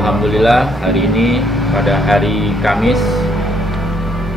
Alhamdulillah hari ini pada hari Kamis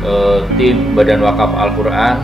eh, tim Badan Wakaf Al-Quran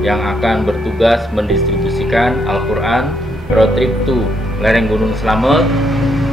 yang akan bertugas mendistribusikan Al-Quran road trip to lereng Gunung Slamet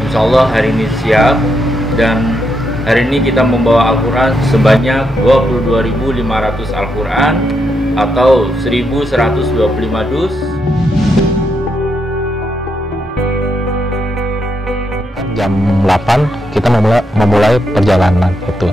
Insya Allah hari ini siap dan hari ini kita membawa Al-Quran sebanyak 22.500 Al-Quran atau 1125 dus jam 8 kita memulai, memulai perjalanan itu.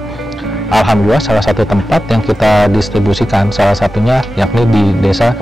Alhamdulillah salah satu tempat yang kita distribusikan salah satunya yakni di desa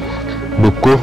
Dukuh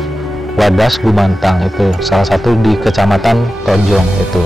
Wadas Gumantang itu salah satu di kecamatan Tonjong itu.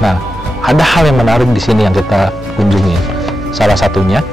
Nah ada hal yang menarik di sini yang kita kunjungi. Salah satunya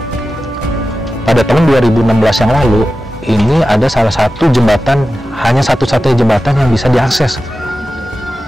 pada tahun 2016 yang lalu ini ada salah satu jembatan hanya satu-satunya jembatan yang bisa diakses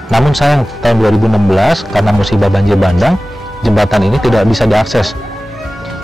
namun sayang tahun 2016 karena musibah banjir bandang, jembatan ini tidak bisa diakses.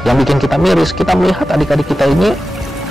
Yang bikin kita miris, kita melihat adik-adik kita ini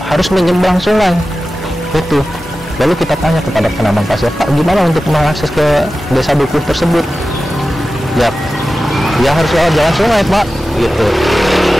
harus menyeberang sungai. Itu. Lalu kita tanya kepada penambang pasir, Pak, gimana untuk mengakses ke desa dukuh tersebut? Ya, ya harus lewat jalan sungai, Pak. Gitu.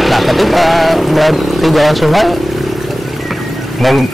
Nah, ketika melewati jalan sungai,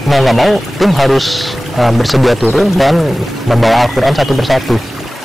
mau nggak mau, tim harus uh, bersedia turun dan membawa Al-Quran satu persatu.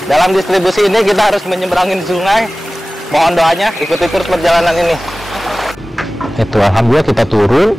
Dalam distribusi ini kita harus menyeberangin sungai. Mohon doanya ikuti terus perjalanan ini. Itu alhamdulillah kita turun,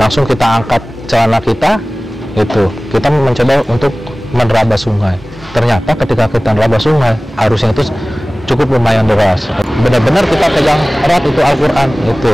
langsung kita angkat celana kita. Itu kita mencoba untuk menerabas sungai. Ternyata ketika kita menerabas sungai, arusnya itu cukup lumayan deras. Benar-benar kita pegang erat itu Al-Qur'an itu.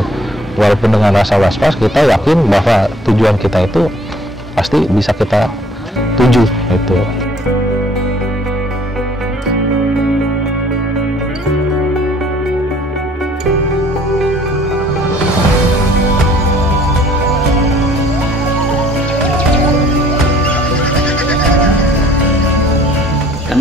Walaupun dengan rasa was-was, kita yakin bahwa tujuan kita itu pasti bisa kita tuju itu.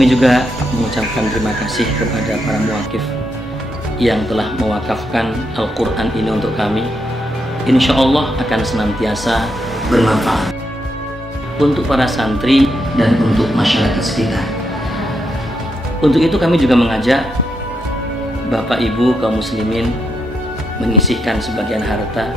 Kami juga mengucapkan terima kasih kepada para muakif yang telah mewakafkan Al-Quran ini untuk kami. Insya Allah akan senantiasa bermanfaat untuk para santri dan untuk masyarakat sekitar. Untuk itu kami juga mengajak Bapak Ibu kaum muslimin menyisihkan sebagian harta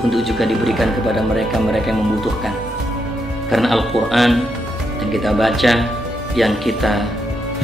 untuk juga diberikan kepada mereka-mereka yang membutuhkan. Karena Al-Quran yang kita baca, yang kita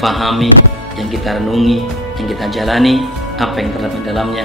fahami, yang kita renungi, yang kita jalani, apa yang terdapat dalamnya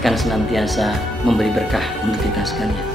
akan senantiasa memberi berkah untuk kita sekalian.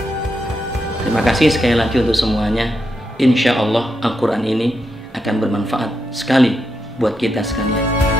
Terima kasih sekali lagi untuk semuanya. Insya Allah Al-Quran ini akan bermanfaat sekali buat kita sekalian.